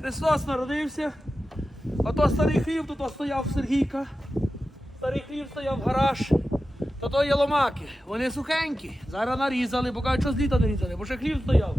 Христос народився. Ото старий хлів тут стояв Сергійка. Старий хлів стояв гараж. То то є ломаки. Вони сухенькі. Зараз нарізали, бо кажуть, що з літа нарізали, бо ще хлів стояв.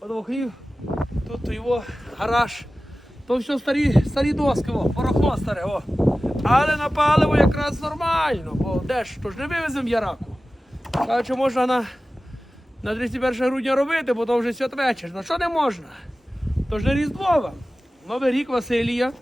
Ото хлів, тут його гараж. То все старі, старі доски, о, порохно старе, о. Але на паливо якраз нормально, бо де ж, то ж не вивеземо яраку. Кажуть, що можна на, на 31 грудня робити, бо то вже святвечір. На що не можна? То ж не Різдво вам. Новий рік Василія.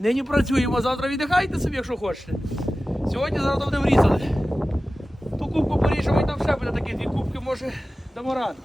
Нині працюємо, завтра віддихайте собі, якщо хочете. Сьогодні завтра будемо різали. Ту кубку поріжемо і там ще буде такі дві кубки, може, дамо раду.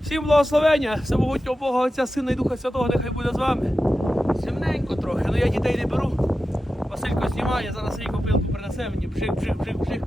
Всім благословення, всемогутнього Бога, Отця, Сина і Духа Святого, нехай буде з вами. Сімненько трохи, ну я дітей не беру. Василько знімає, зараз свій копилку принесе мені, бжик, бжик, бжик, бжик.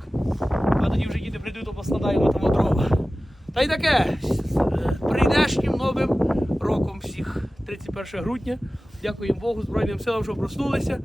А тоді вже діти прийдуть, то поскладаємо там дрова. Та й таке, е, прийдешнім новим 31 грудня. Дякуємо Богу, Збройним силам, що проснулися.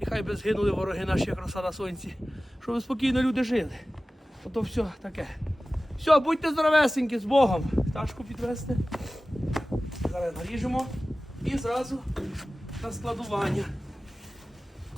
І хай би згинули вороги наші, як роса на сонці, щоб спокійно люди жили. Ото все таке. Все, будьте здоровесенькі з Богом. Ташку підвести. Зараз наріжемо і зразу на складування.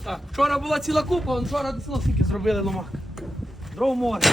Так, вчора була ціла купа, вчора скільки зробили ломак. Дров море.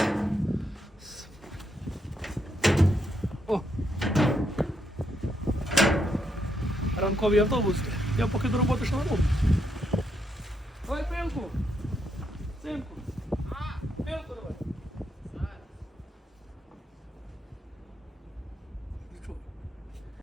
Ранкові автобус. Я поки до роботи ще не роблю.